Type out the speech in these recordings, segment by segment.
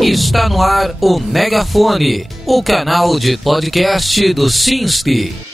Está no ar o Megafone, o canal de podcast do Sinste.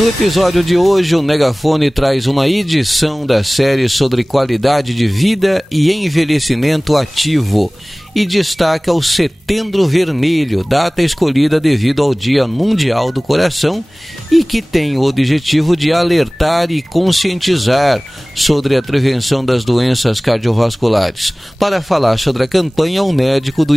No episódio de hoje, o Megafone traz uma edição da série sobre qualidade de vida e envelhecimento ativo e destaca o Setembro Vermelho, data escolhida devido ao Dia Mundial do Coração e que tem o objetivo de alertar e conscientizar sobre a prevenção das doenças cardiovasculares. Para falar sobre a campanha, o médico do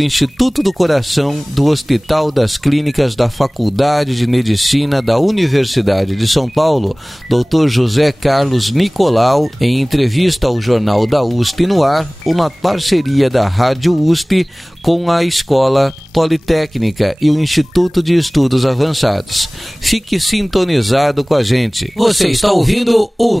Instituto do Coração do Hospital das Clínicas da Faculdade de Medicina da Universidade de São Paulo, Dr. José Carlos Nicolau, em entrevista ao jornal da USP no ar, uma parceria da Rádio USP com a Escola Politécnica e o Instituto de Estudos Avançados. Fique sintonizado com a gente. Você está ouvindo o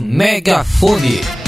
Megafone.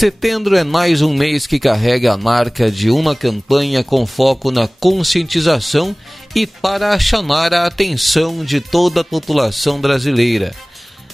Setembro é mais um mês que carrega a marca de uma campanha com foco na conscientização e para chamar a atenção de toda a população brasileira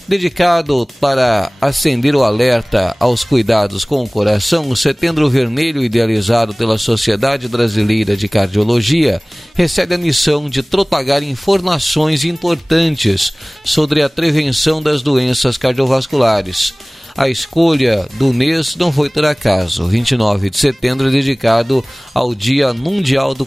dedicado para acender o alerta aos cuidados com o coração, o Setembro Vermelho, idealizado pela Sociedade Brasileira de Cardiologia, recebe a missão de propagar informações importantes sobre a prevenção das doenças cardiovasculares. A escolha do mês não foi por acaso. 29 de setembro é dedicado ao Dia Mundial do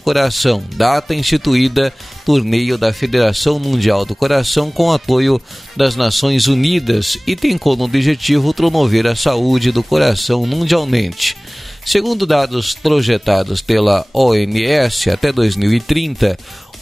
Coração, data instituída por meio da Federação Mundial do Coração com apoio das Nações Unidas e tem como objetivo promover a saúde do coração mundialmente. Segundo dados projetados pela OMS até 2030,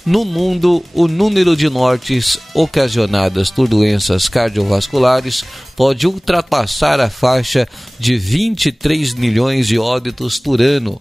no mundo, o número de mortes ocasionadas por doenças cardiovasculares pode ultrapassar a faixa de 23 milhões de óbitos por ano.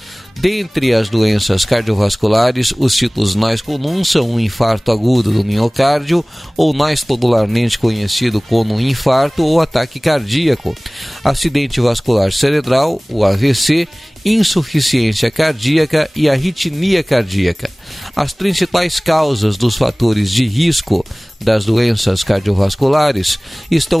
Dentre as doenças cardiovasculares, os tipos mais comuns são o infarto agudo do miocárdio, ou mais popularmente conhecido como infarto ou ataque cardíaco, acidente vascular cerebral, o AVC, insuficiência cardíaca e arritmia cardíaca. As principais causas dos fatores de risco das doenças cardiovasculares estão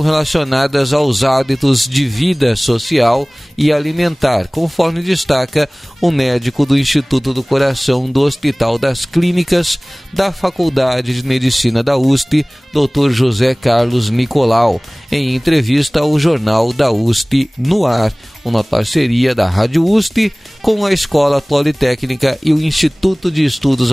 relacionadas aos hábitos de vida social e alimentar, conforme destaca o médico do Instituto do Coração do Hospital das Clínicas da Faculdade de Medicina da USP, Dr. José Carlos Nicolau, em entrevista ao jornal da USP no ar, uma parceria da Rádio USP com a Escola Politécnica e o Instituto de Estudos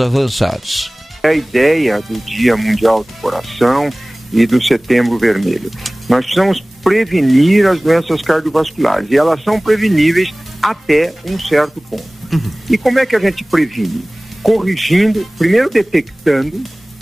Avançados a ideia do Dia Mundial do Coração e do Setembro Vermelho. Nós precisamos prevenir as doenças cardiovasculares e elas são preveníveis até um certo ponto. Uhum. E como é que a gente previne? Corrigindo, primeiro detectando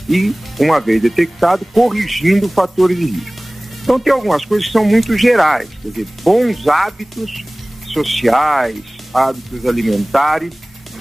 e, uma vez detectado, corrigindo fatores de risco. Então tem algumas coisas que são muito gerais, quer dizer, bons hábitos sociais, hábitos alimentares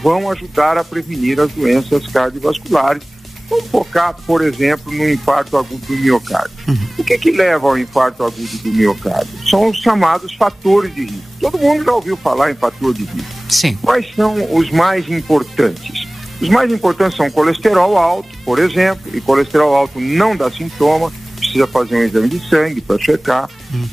vão ajudar a prevenir as doenças cardiovasculares. Vamos focar, por exemplo, no infarto agudo do miocárdio. Uhum. O que, que leva ao infarto agudo do miocárdio? São os chamados fatores de risco. Todo mundo já ouviu falar em fator de risco. Sim. Quais são os mais importantes? Os mais importantes são colesterol alto, por exemplo, e colesterol alto não dá sintoma, precisa fazer um exame de sangue para checar. Hum.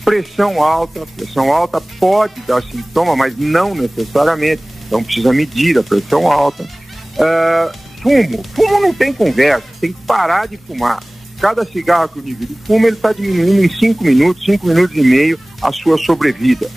Pressão alta, pressão alta pode dar sintoma, mas não necessariamente então precisa medir a pressão alta. Uh, fumo, fumo não tem conversa, tem que parar de fumar. Cada cigarro que o indivíduo fuma, ele está diminuindo em 5 minutos, 5 minutos e meio a sua sobrevida.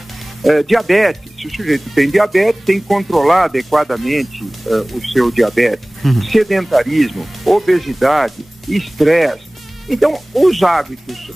Uh, diabetes, se o sujeito tem diabetes, tem que controlar adequadamente uh, o seu diabetes. Uhum. Sedentarismo, obesidade, estresse. Então, os hábitos,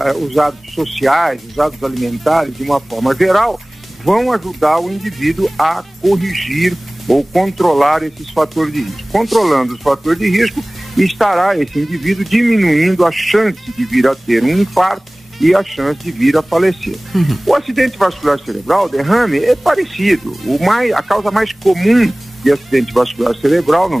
os hábitos sociais, os hábitos alimentares, de uma forma geral, vão ajudar o indivíduo a corrigir ou controlar esses fatores de risco. Controlando os fatores de risco, estará esse indivíduo diminuindo a chance de vir a ter um infarto e a chance de vir a falecer. Uhum. O acidente vascular cerebral, derrame, é parecido. O mais, a causa mais comum de acidente vascular cerebral no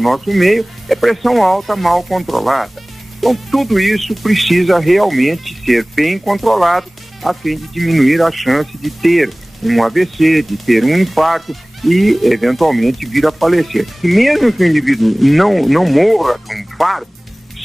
nosso meio é pressão alta mal controlada. Então, tudo isso precisa realmente ser bem controlado a fim de diminuir a chance de ter um AVC, de ter um infarto e eventualmente vir a falecer. E mesmo que o indivíduo não, não morra de um infarto,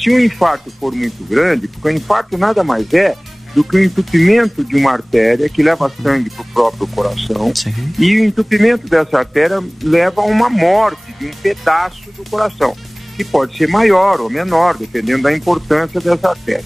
se o infarto for muito grande, porque o infarto nada mais é do que o entupimento de uma artéria que leva sangue para o próprio coração. Sim. E o entupimento dessa artéria leva a uma morte de um pedaço do coração, que pode ser maior ou menor, dependendo da importância dessa artéria.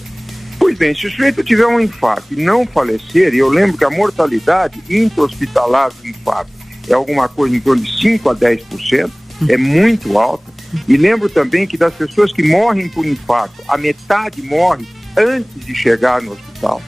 Pois bem, se o sujeito tiver um infarto e não falecer, e eu lembro que a mortalidade intra-hospitalar do infarto é alguma coisa em torno de 5 a 10%, é muito alta. E lembro também que das pessoas que morrem por infarto, a metade morre antes de chegar no hospital.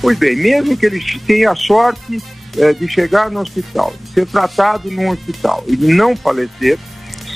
Pois bem, mesmo que ele tenha a sorte eh, de chegar no hospital, de ser tratado num hospital e de não falecer,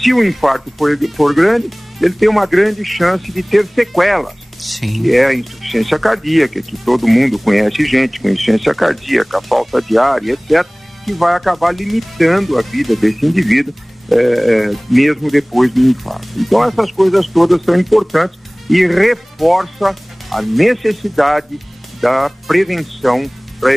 se o infarto for, for grande, ele tem uma grande chance de ter sequelas. Sim. Que é a insuficiência cardíaca, que todo mundo conhece gente com insuficiência cardíaca, falta de ar etc., que vai acabar limitando a vida desse indivíduo, é, é, mesmo depois do infarto. Então essas coisas todas são importantes e reforça a necessidade da prevenção para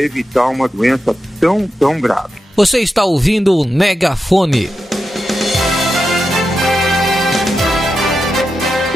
evitar uma doença tão, tão grave. Você está ouvindo o Megafone.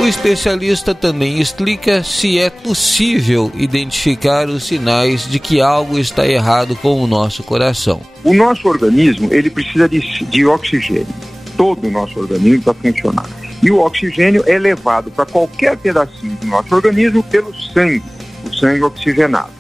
O especialista também explica se é possível identificar os sinais de que algo está errado com o nosso coração. O nosso organismo ele precisa de, de oxigênio. Todo o nosso organismo está funcionando. E o oxigênio é levado para qualquer pedacinho do nosso organismo pelo sangue, o sangue oxigenado.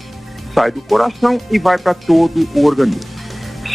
Sai do coração e vai para todo o organismo.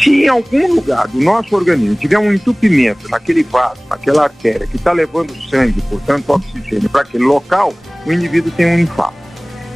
Se em algum lugar do nosso organismo tiver um entupimento naquele vaso, naquela artéria que está levando sangue, portanto oxigênio, para aquele local, o indivíduo tem um infarto.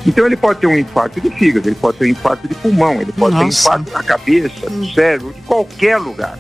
Então ele pode ter um infarto de fígado, ele pode ter um infarto de pulmão, ele pode Nossa. ter infarto na cabeça, no cérebro, de qualquer lugar.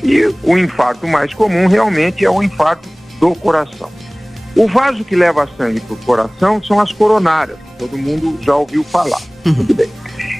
E o infarto mais comum realmente é o infarto do coração. O vaso que leva sangue para o coração são as coronárias, todo mundo já ouviu falar. Uhum. Muito bem.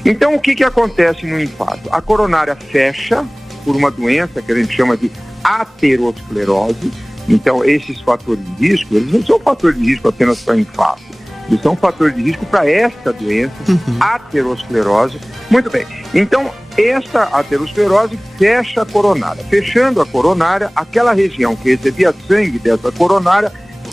Então, o que, que acontece no infarto? A coronária fecha por uma doença que a gente chama de aterosclerose. Então, esses fatores de risco, eles não são fatores de risco apenas para infarto, eles são fatores de risco para esta doença, uhum. aterosclerose. Muito bem. Então, esta aterosclerose fecha a coronária. Fechando a coronária, aquela região que recebia sangue dessa coronária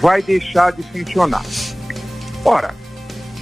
vai deixar de funcionar. Ora,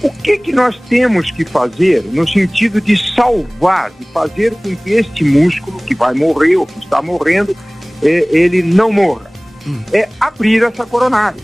o que, que nós temos que fazer no sentido de salvar, de fazer com que este músculo que vai morrer ou que está morrendo, é, ele não morra? Hum. É abrir essa coronária.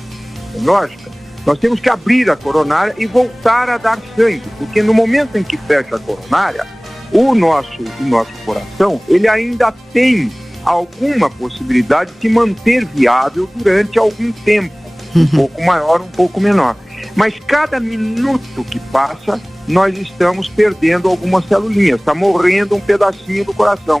É lógica. Nós temos que abrir a coronária e voltar a dar sangue, porque no momento em que fecha a coronária, o nosso, o nosso coração, ele ainda tem alguma possibilidade de se manter viável durante algum tempo, um uhum. pouco maior, um pouco menor. Mas cada minuto que passa, nós estamos perdendo algumas celulinhas, está morrendo um pedacinho do coração.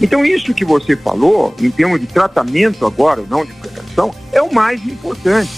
Então, isso que você falou, em termos de tratamento agora, não de prevenção, é o mais importante.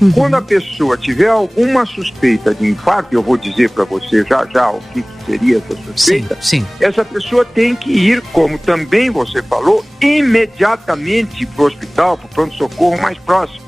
Uhum. Quando a pessoa tiver alguma suspeita de infarto, eu vou dizer para você já já o que, que seria essa suspeita, sim, sim. essa pessoa tem que ir, como também você falou, imediatamente para o hospital, para o pronto-socorro mais próximo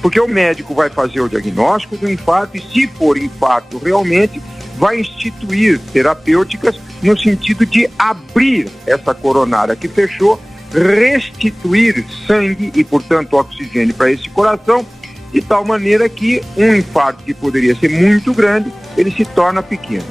porque o médico vai fazer o diagnóstico do infarto e, se for infarto realmente, vai instituir terapêuticas no sentido de abrir essa coronária que fechou, restituir sangue e, portanto, oxigênio para esse coração, de tal maneira que um infarto que poderia ser muito grande, ele se torna pequeno.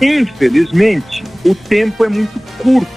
Infelizmente, o tempo é muito curto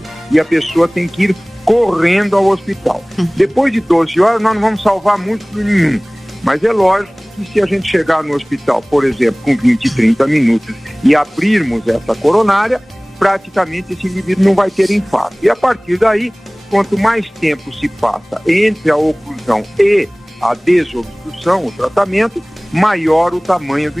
e a pessoa tem que ir correndo ao hospital. Uhum. Depois de 12 horas, nós não vamos salvar músculo nenhum. Mas é lógico que se a gente chegar no hospital, por exemplo, com 20, 30 minutos e abrirmos essa coronária, praticamente esse indivíduo não vai ter infarto. E a partir daí, quanto mais tempo se passa entre a oclusão e a desobstrução, o tratamento, maior o tamanho do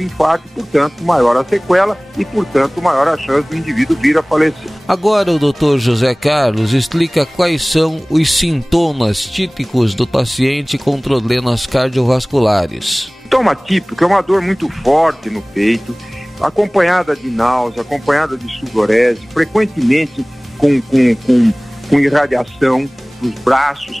infarto, portanto, maior a sequela e, portanto, maior a chance do indivíduo vir a falecer. Agora o doutor José Carlos explica quais são os sintomas típicos do paciente com problemas cardiovasculares. Sintoma típico é uma dor muito forte no peito, acompanhada de náusea, acompanhada de sudorese, frequentemente com, com, com, com irradiação dos braços,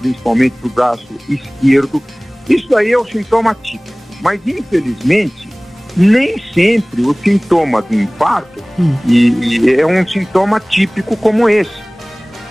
principalmente para o braço esquerdo. Isso aí é o sintoma típico. Mas, infelizmente, nem sempre o sintoma do infarto hum. e, e é um sintoma típico como esse.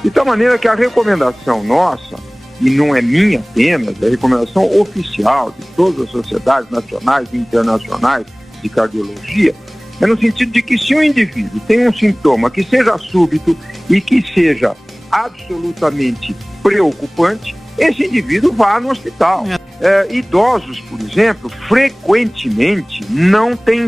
De tal maneira que a recomendação nossa, e não é minha apenas, é a recomendação oficial de todas as sociedades nacionais e internacionais de cardiologia, É no sentido de que se um indivíduo tem um sintoma que seja súbito e que seja absolutamente preocupante, esse indivíduo vá no hospital. É. É, idosos, por exemplo, frequentemente não têm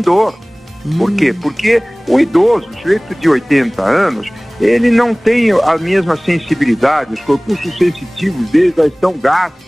dor. Hum. Por quê? Porque o idoso, o sujeito de 80 anos, ele não tem a mesma sensibilidade, os corpos sensitivos dele já estão gastos.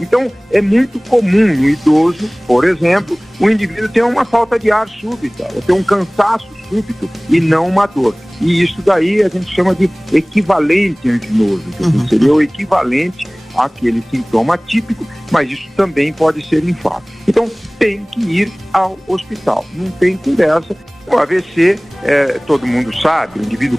Então, é muito comum no idoso, por exemplo, o indivíduo ter uma falta de ar súbita, ou ter um cansaço súbito e não uma dor. E isso daí a gente chama de equivalente anginoso, que uhum. seria o equivalente àquele sintoma típico, mas isso também pode ser infarto. Então, tem que ir ao hospital, não tem conversa. O AVC, é, todo mundo sabe, o indivíduo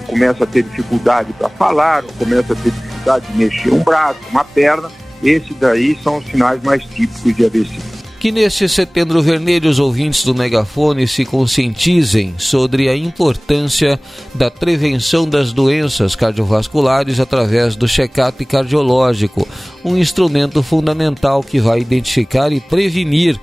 começa a ter dificuldade para falar, começa a ter dificuldade de mexer um braço, uma perna, esse daí são os sinais mais típicos de AVC. Que neste setembro vermelho os ouvintes do megafone se conscientizem sobre a importância da prevenção das doenças cardiovasculares através do check-up cardiológico, um instrumento fundamental que vai identificar e prevenir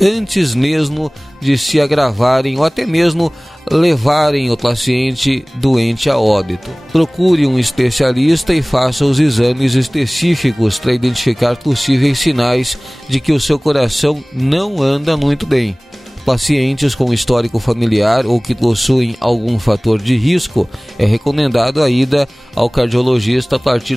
antes mesmo de se agravarem ou até mesmo levarem o paciente doente a óbito. Procure um especialista e faça os exames específicos para identificar possíveis sinais de que o seu coração não anda muito bem. Pacientes com histórico familiar ou que possuem algum fator de risco, é recomendado a ida ao cardiologista a partir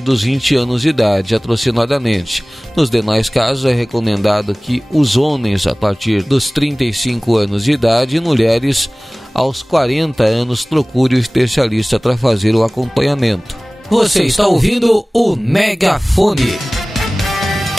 dos 20 anos de idade, aproximadamente. Nos demais casos, é recomendado que os homens a partir dos 35 anos de idade e mulheres aos 40 anos procure o especialista para fazer o acompanhamento. Você está ouvindo o Megafone.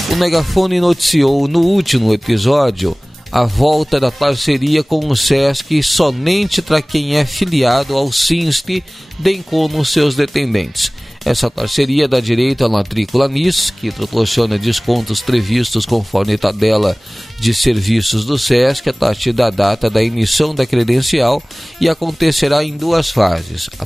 O Megafone noticiou no último episódio a volta da parceria com o SESC somente para quem é filiado ao SINST, bem como seus dependentes. Essa parceria dá direito à matrícula NIS, que proporciona descontos previstos conforme tabela de serviços do SESC a partir da data da emissão da credencial e acontecerá em duas fases. A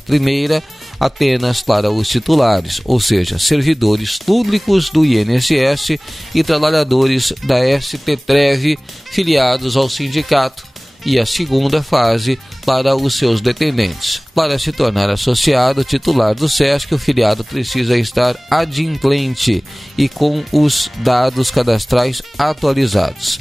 primeira, apenas para os titulares, ou seja, servidores públicos do INSS e trabalhadores da STTREV filiados ao sindicato e a segunda fase para os seus dependentes. Para se tornar associado titular do SESC, o filiado precisa estar adimplente e com os dados cadastrais atualizados.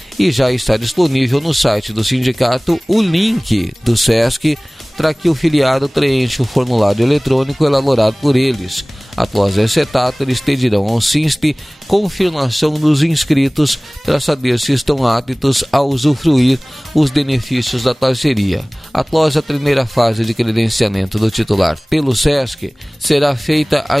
E já está disponível no site do sindicato o link do SESC para que o filiado preencha o formulário eletrônico elaborado por eles. Após essa etapa, eles pedirão ao SINST confirmação dos inscritos para saber se estão aptos a usufruir os benefícios da parceria. Após a primeira fase de credenciamento do titular pelo SESC, será feita a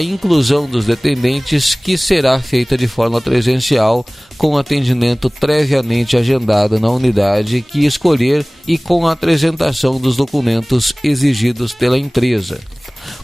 inclusão dos dependentes, que será feita de forma presencial, com atendimento previamente agendado na unidade que escolher e com a apresentação dos documentos exigidos pela empresa.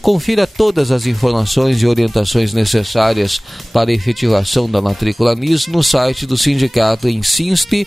Confira todas as informações e orientações necessárias para a efetivação da matrícula NIS no site do sindicato em sinste.org.br.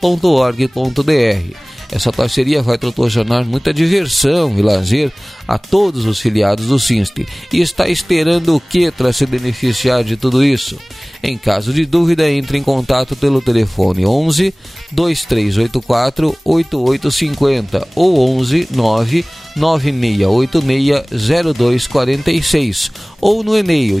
Essa parceria vai proporcionar muita diversão e lazer a todos os filiados do SINST. E está esperando o que para se beneficiar de tudo isso? Em caso de dúvida, entre em contato pelo telefone 11 2384 8850 ou 11 9 96860246 ou no e-mail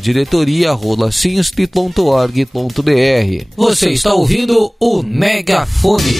diretoria@sinst.org.br. Você está ouvindo o Megafone.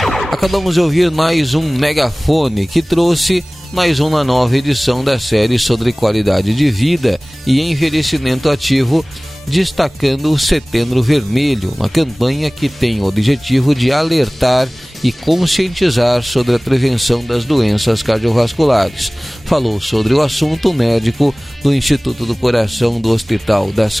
Acabamos de ouvir mais um megafone que trouxe mais uma nova edição da série sobre qualidade de vida e envelhecimento ativo, destacando o Setembro Vermelho, uma campanha que tem o objetivo de alertar e conscientizar sobre a prevenção das doenças cardiovasculares. Falou sobre o assunto médico do Instituto do Coração do Hospital das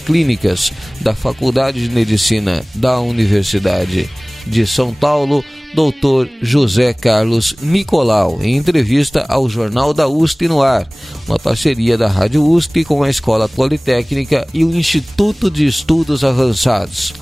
Clínicas da Faculdade de Medicina da Universidade de São Paulo, Dr. José Carlos Nicolau, em entrevista ao Jornal da USP no ar, uma parceria da Rádio USP com a Escola Politécnica e o Instituto de Estudos Avançados.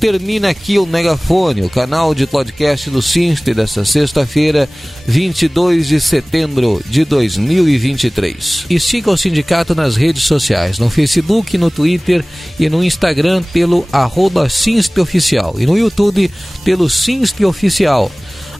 Termina aqui o Megafone, o canal de podcast do Sinste desta sexta-feira, 22 de setembro de 2023. E siga o sindicato nas redes sociais, no Facebook, no Twitter e no Instagram pelo arroba Oficial e no YouTube pelo Sinste Oficial.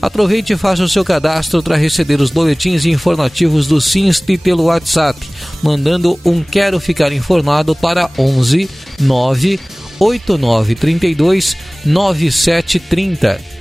Aproveite e faça o seu cadastro para receber os boletins informativos do Sinst pelo WhatsApp, mandando um Quero Ficar Informado para 11 9 8932 9730.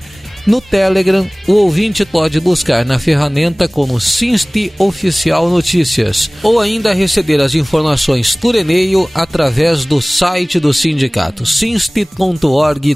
No Telegram, o ouvinte pode buscar na ferramenta como Sinsti Oficial Notícias ou ainda receber as informações por e-mail através do site do sindicato sinsti.org.br.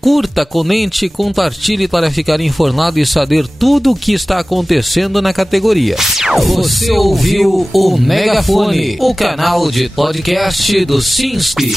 Curta, comente e compartilhe para ficar informado e saber tudo o que está acontecendo na categoria. Você ouviu o Megafone, o canal de podcast do Sinsti.